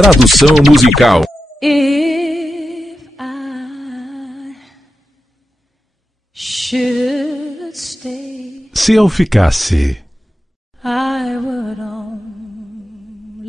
Tradução musical. If I should stay, Se eu ficasse, I would only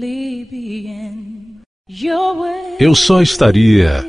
be in your way. eu só estaria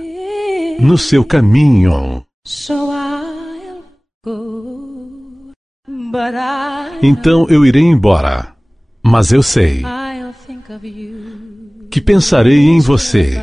no seu caminho. So I'll go, but I Então eu irei embora. Mas eu sei I'll think of you que pensarei em você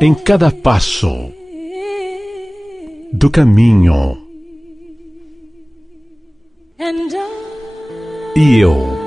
em cada passo do caminho. E eu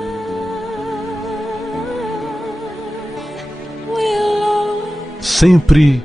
sempre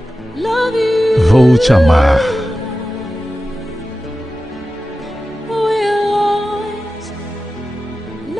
vou te amar.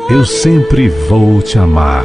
Eu sempre vou te amar.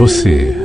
Você,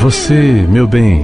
você, meu bem,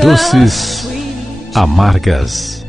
doces, amargas,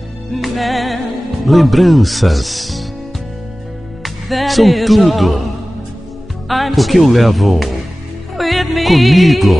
lembranças são tudo o que eu levo comigo.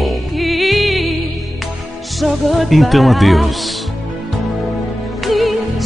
Então, adeus.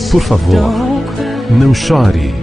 Por favor. Não chore.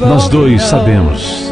Nós dois sabemos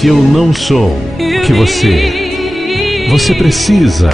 que eu não sou que você, você precisa.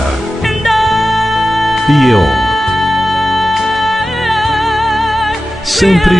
E eu sempre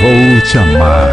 vou te amar.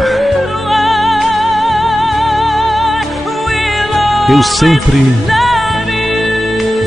Eu sempre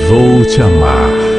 vou te amar.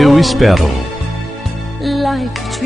Eu espero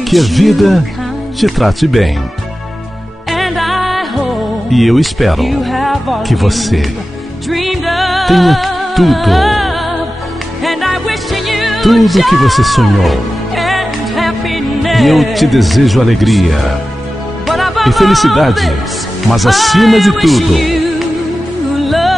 que a vida te trate bem. E eu espero que você tenha tudo. Tudo que você sonhou. E eu te desejo alegria e felicidade, mas acima de tudo,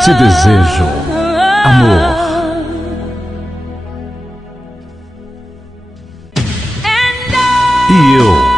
te desejo amor. E eu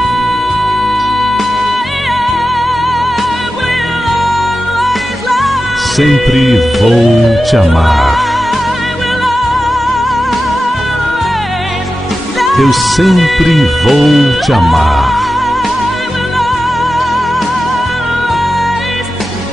sempre vou te amar. Eu sempre vou te amar.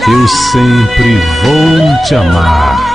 Eu sempre vou te amar.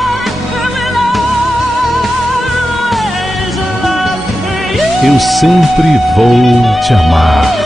Eu sempre vou te amar.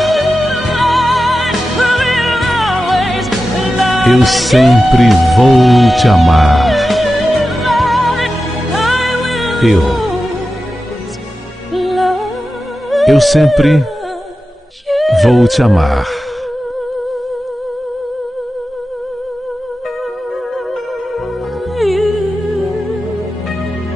Eu sempre vou te amar. Eu. Eu sempre vou te amar.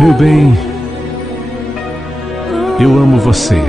Meu bem, eu amo você.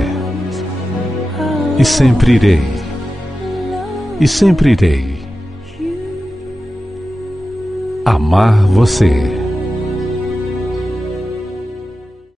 E sempre irei. E sempre irei amar você.